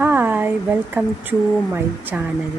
Hi welcome to my channel.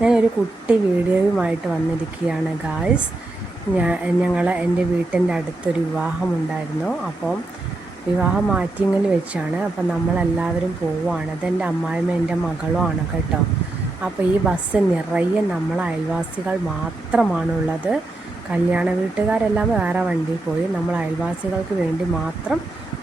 ഞാനൊരു കുട്ടി വീഡിയോയുമായിട്ട് വന്നിരിക്കുകയാണ് ഗായ്സ്. ഞാൻ ഞങ്ങൾ എന്റെ വീട്ടിന്റെ അടുത്തൊരു വിവാഹമുണ്ടായിരുന്നു. അപ്പം വിവാഹം മാറ്റിങ്ങൽ വെച്ചാണ്. അപ്പം നമ്മളെല്ലാവരും പോവുകയാണ്. അതെന്റെ അമ്മായിമ്മ എന്റെ മകളുമാണ് കേട്ടോ. അപ്പോൾ ഈ ബസ് നിറയെ നമ്മൾ അയൽവാസികൾ മാത്രമാണുള്ളത്. കല്യാണ വീട്ടുകാരെല്ലാം വേറെ വണ്ടിയിൽ പോയി. നമ്മൾ അയൽവാസികൾക്ക് വേണ്ടി മാത്രം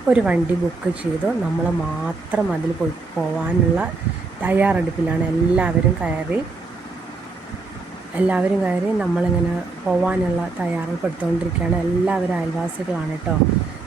ഒരു വണ്ടി ബുക്ക് ചെയ്തു. നമ്മൾ മാത്രം അതിൽ പോയി പോകാനുള്ള തയ്യാറെടുപ്പിലാണ് എല്ലാവരും കയറി. എല്ലാവരും കയറി നമ്മളിങ്ങനെ പോകാനുള്ള തയ്യാറെടുപ്പെടുത്തുകൊണ്ടിരിക്കുകയാണ് എല്ലാവരും അയൽവാസികളാണ് കേട്ടോ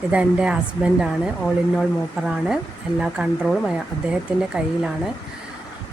ഇതെന്റെ ഹസ്ബൻഡാണ്. ഓൾ ഇൻ ഓൾ മൂപ്പറാണ്. എല്ലാ കൺട്രോളും അദ്ദേഹത്തിന്റെ കയ്യിലാണ്.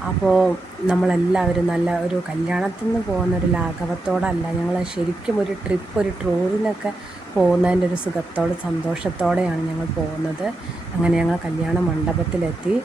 അപ്പോൾ നമ്മളെല്ലാവരും നല്ല ഒരു കല്യാണത്തിൽ നിന്ന് പോകുന്ന ഒരു ലാഘവത്തോടല്ല ഞങ്ങൾ ശരിക്കും ഒരു ട്രിപ്പ് ഒരു ടൂറിനൊക്കെ പോകുന്നതിന്റെ ഒരു സുഖത്തോടെ സന്തോഷത്തോടെയാണ് ഞങ്ങൾ പോകുന്നത്. അങ്ങനെ ഞങ്ങൾ കല്യാണ മണ്ഡപത്തിലെത്തി.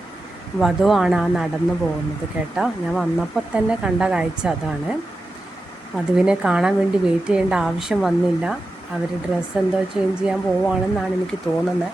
വധുവാണ് ആ നടന്നു പോകുന്നത് കേട്ടോ. ഞാൻ വന്നപ്പോൾ തന്നെ കണ്ട കാഴ്ച അതാണ്. വധുവിനെ കാണാൻ വേണ്ടി വെയിറ്റ് ചെയ്യേണ്ട ആവശ്യം വന്നില്ല. അവർ ഡ്രസ്സ് എന്തോ ചേഞ്ച് ചെയ്യാൻ പോവുകയാണെന്നാണ് എനിക്ക് തോന്നുന്നത്.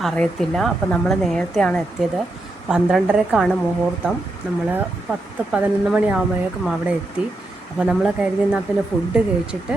അറിയത്തില്ല. അപ്പോൾ നമ്മൾ നേരത്തെയാണ് എത്തിയത്. പന്ത്രണ്ടരക്കാണ് മുഹൂർത്തം. നമ്മൾ പത്ത് പതിനൊന്ന് മണിയാകുമ്പോഴേക്കും അവിടെ എത്തി. അപ്പോൾ നമ്മൾ കരുതി എന്നാൽ പിന്നെ ഫുഡ് കഴിച്ചിട്ട്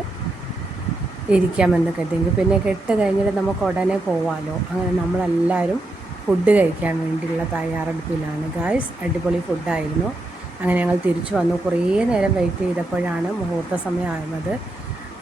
ഇരിക്കാമെന്ന് കരുതിയെങ്കിൽ പിന്നെ കെട്ട് കഴിഞ്ഞിട്ട് നമുക്ക് ഉടനെ പോവാമല്ലോ അങ്ങനെ നമ്മളെല്ലാവരും ഫുഡ് കഴിക്കാൻ വേണ്ടിയുള്ള തയ്യാറെടുപ്പിലാണ്. ഗായ്സ് അടിപൊളി ഫുഡായിരുന്നു അങ്ങനെ ഞങ്ങൾ തിരിച്ചു വന്നു. കുറേ നേരം വെയിറ്റ് ചെയ്തപ്പോഴാണ് മുഹൂർത്ത സമയം ആയത്.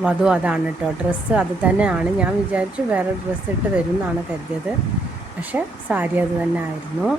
വധു അതാണ് കേട്ടോ ഡ്രസ്സ് അത് തന്നെയാണ്. ഞാൻ വിചാരിച്ചു വേറെ ഡ്രസ്സ് ഇട്ട് വരും എന്നാണ് കരുതിയത്. പക്ഷെ സാരി അത് തന്നെ ആയിരുന്നു.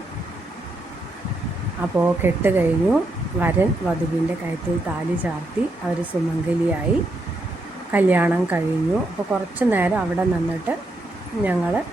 അപ്പോൾ കെട്ട് കഴിഞ്ഞു. വരൻ വധുവിന്റെ കയറ്റിൽ താലി ചാർത്തി അവർ സുമംഗലിയായി. കല്യാണം കഴിഞ്ഞു. അപ്പോൾ കുറച്ച് നേരം അവിടെ നിന്നിട്ട് ഞങ്ങൾ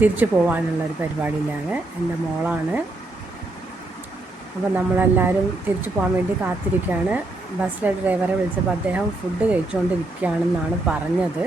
തിരിച്ചു പോകാനുള്ളൊരു പരിപാടിയിലാണ്. എന്റെ മോളാണ്. അപ്പോൾ നമ്മളെല്ലാവരും തിരിച്ചു പോകാൻ വേണ്ടി കാത്തിരിക്കുകയാണ്. ബസ്സിലെ ഡ്രൈവറെ വിളിച്ചപ്പോൾ അദ്ദേഹം ഫുഡ് കഴിച്ചുകൊണ്ടിരിക്കുകയാണെന്നാണ് പറഞ്ഞത്.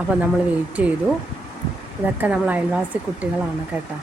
അപ്പോൾ നമ്മൾ വെയിറ്റ് ചെയ്തു. ഇതൊക്കെ നമ്മൾ അയൽവാസി കുട്ടികളാണ് കേട്ടോ.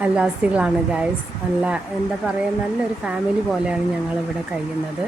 അയൽവാസികളാണ് ഗൈസ് നല്ല എന്താ പറയുക നല്ലൊരു ഫാമിലി പോലെയാണ് ഞങ്ങളിവിടെ കഴിയുന്നത്.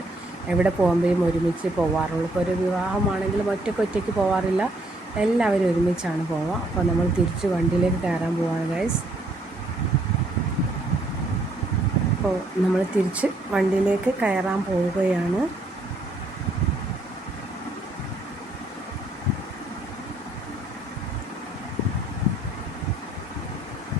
എവിടെ പോകുമ്പോഴും ഒരുമിച്ച് പോവാറുള്ളൂ. ഇപ്പോൾ ഒരു വിവാഹമാണെങ്കിലും ഒറ്റയ്ക്ക് ഒറ്റയ്ക്ക് പോവാറില്ല. എല്ലാവരും ഒരുമിച്ചാണ് പോവുക. അപ്പോൾ നമ്മൾ തിരിച്ച് വണ്ടിയിലേക്ക് കയറാൻ പോവാണ് ഗൈസ് അപ്പോൾ നമ്മൾ തിരിച്ച് വണ്ടിയിലേക്ക് കയറാൻ പോവുകയാണ്.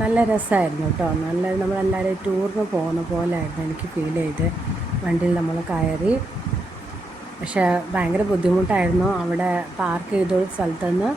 നല്ല രസമായിരുന്നു കേട്ടോ. നല്ല നമ്മളെല്ലാവരും ടൂറിന് പോകുന്ന പോലെ ആയിരുന്നു എനിക്ക് ഫീൽ ചെയ്ത്. വണ്ടിയിൽ നമ്മൾ കയറി. പക്ഷേ ഭയങ്കര ബുദ്ധിമുട്ടായിരുന്നു. അവിടെ പാർക്ക് ചെയ്ത സ്ഥലത്തുനിന്ന്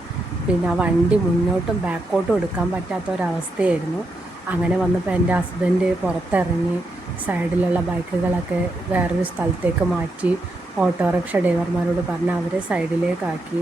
പിന്നെ ആ വണ്ടി മുന്നോട്ടും ബാക്കോട്ടും എടുക്കാൻ പറ്റാത്ത ഒരവസ്ഥയായിരുന്നു. അങ്ങനെ വന്നപ്പോൾ എന്റെ ഹസ്ബൻഡ് പുറത്തിറങ്ങി. സൈഡിലുള്ള ബൈക്കുകളൊക്കെ വേറൊരു സ്ഥലത്തേക്ക് മാറ്റി. ഓട്ടോറിക്ഷ ഡ്രൈവർമാരോട് പറഞ്ഞ് അവരെ സൈഡിലേക്കാക്കി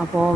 അപ്പോൾ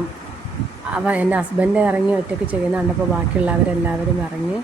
അവ എന്റെ ഹസ്ബൻഡ് ഇറങ്ങി ഒറ്റയ്ക്ക് ചെയ്യുന്ന കണ്ടപ്പോൾ ബാക്കിയുള്ളവരെല്ലാവരും ഇറങ്ങി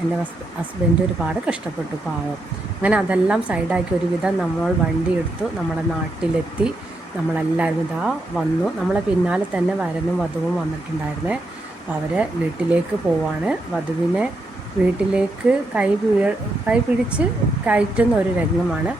എന്റെ ഹസ്ബൻഡ് ഒരുപാട് കഷ്ടപ്പെട്ടു പാവം. അങ്ങനെ അതെല്ലാം സൈഡാക്കി ഒരുവിധം നമ്മൾ വണ്ടി എടുത്തു നമ്മുടെ നാട്ടിലെത്തി നമ്മളെല്ലാവരും ഇതാ വന്നു. നമ്മളെ പിന്നാലെ തന്നെ വരനും വധുവും വന്നിട്ടുണ്ടായിരുന്നേ. അവരെ വീട്ടിലേക്ക് പോവാണ്. വധുവിനെ വീട്ടിലേക്ക് കൈ പിഴ കൈ പിടിച്ച് കയറ്റുന്ന ഒരു രംഗമാണ്.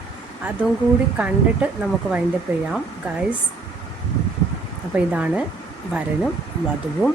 അതും കൂടി കണ്ടിട്ട് നമുക്ക് വൈൻഡപ്പ് ചെയ്യാം. ഗൈസ് അപ്പോൾ ഇതാണ് വരനും വധുവും.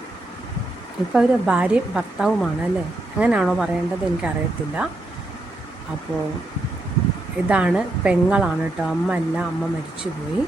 ഇപ്പോൾ അവർ ഭാര്യ ഭർത്താവുമാണ് അല്ലേ? അങ്ങനെയാണോ പറയേണ്ടത് എനിക്കറിയത്തില്ല. അപ്പോൾ ഇതാണ് പെങ്ങളാണ് കേട്ടോ അമ്മ അല്ല അമ്മ മരിച്ചുപോയി.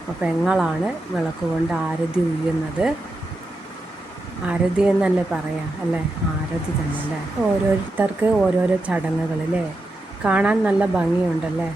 അപ്പോൾ പെങ്ങളാണ് വിളക്ക് കൊണ്ട് ആരതി ഉയ്യുന്നത് ആരതി എന്നല്ലേ പറയാം അല്ലേ? ആരതി തന്നെ അല്ലേ? ഓരോരുത്തർക്ക് ഓരോരോ ചടങ്ങുകളില്ലേ കാണാൻ നല്ല ഭംഗിയുണ്ടല്ലേ?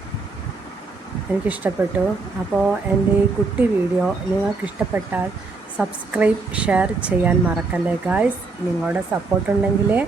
എനിക്കിഷ്ടപ്പെട്ടു. അപ്പോൾ എന്റെ ഈ കുട്ടി വീഡിയോ നിങ്ങൾക്കിഷ്ടപ്പെട്ടാൽ സബ്സ്ക്രൈബ് ഷെയർ ചെയ്യാൻ മറക്കല്ലേ ഗായ്സ്? നിങ്ങളുടെ സപ്പോർട്ട് ഉണ്ടെങ്കിലേ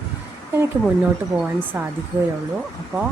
എനിക്ക് മുന്നോട്ട് പോകാൻ സാധിക്കുകയുള്ളൂ. അപ്പോൾ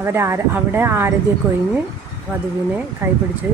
അവർ അവിടെ ആരതിയെ കൊയിഞ്ഞ് വധുവിനെ കൈപിടിച്ച്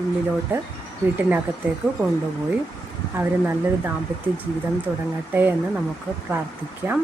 ഉള്ളിലോട്ട് വീട്ടിനകത്തേക്ക് കൊണ്ടുപോയി. അവർ നല്ലൊരു ദാമ്പത്യ ജീവിതം തുടങ്ങട്ടെ എന്ന് നമുക്ക് പ്രാർത്ഥിക്കാം.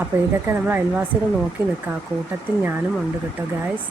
അപ്പോൾ ഇതൊക്കെ നമ്മൾ അയൽവാസികൾ നോക്കി നിൽക്കുക കൂട്ടത്തിൽ ഞാനും ഉണ്ട് കേട്ടോ ഗായ്സ്.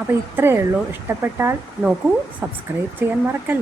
അപ്പോൾ ഇത്രയേ ഉള്ളൂ. ഇഷ്ടപ്പെട്ടാൽ നോക്കൂ സബ്സ്ക്രൈബ് ചെയ്യാൻ മറക്കല്ല?